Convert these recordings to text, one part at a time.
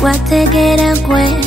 What they get quit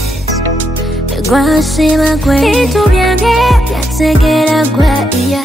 Voici ma guerre Et tout bien bien Piazza che la guerra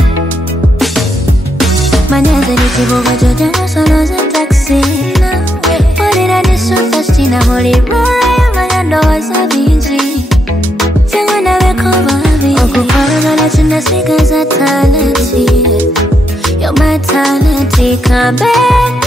Ma niente di tipo faccio giorno solo se taxi Volere adesso festina Volere ma non lo sapingi Tengo una vecchia baby Occupare la cena si casa talenti Your mentality come back.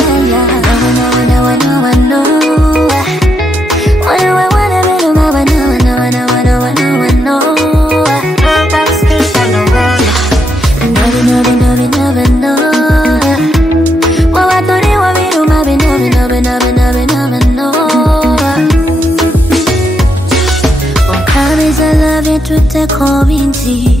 Tutte kovinci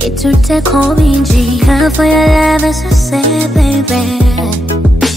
E tutte kovinci Kafaya leve su se baby.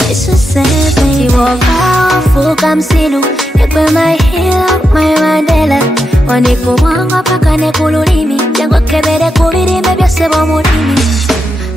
E su se baby. Woka ufuka msilu Nikwe my hero, my mandela. Wanikuwanga paka nekululimi Jangokebere kubirime byose bomulimi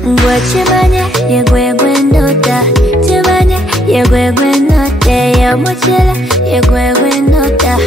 Gwe kimanye ye gwe gwe ndota Kimanye ye gwe gwe ndote Yomuchela ye gwe gwe ndota